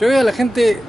Yo veo a la gente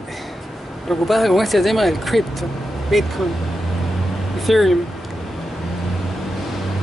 preocupada con este tema del cripto, Bitcoin, Ethereum,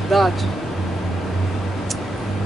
Dodge.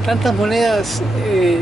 Tantas monedas eh,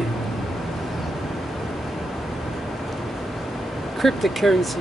cryptocurrency.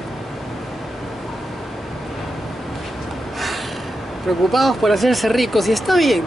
Preocupados por hacerse ricos y está bien.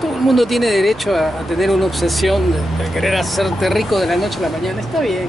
Todo el mundo tiene derecho a, a tener una obsesión de, de querer hacerte rico de la noche a la mañana. Está bien.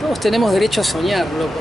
Todos tenemos derecho a soñar, loco.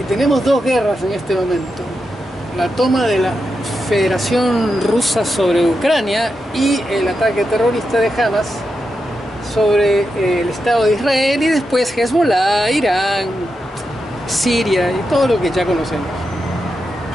Y tenemos dos guerras en este momento. La toma de la Federación Rusa sobre Ucrania y el ataque terrorista de Hamas sobre eh, el Estado de Israel y después Hezbollah, Irán, Siria y todo lo que ya conocemos.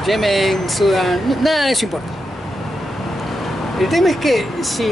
Yemen, Sudán, nada de eso importa. El tema es que si,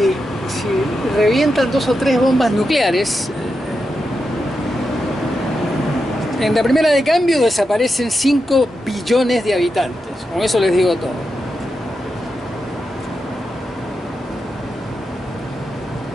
revientan dos o tres bombas nucleares, en la primera de cambio desaparecen 5 billones de habitantes. Con eso les digo todo.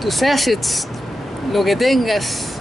Tus assets, lo que tengas,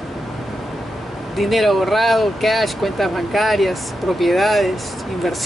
dinero ahorrado, cash, cuentas bancarias, propiedades, inversiones.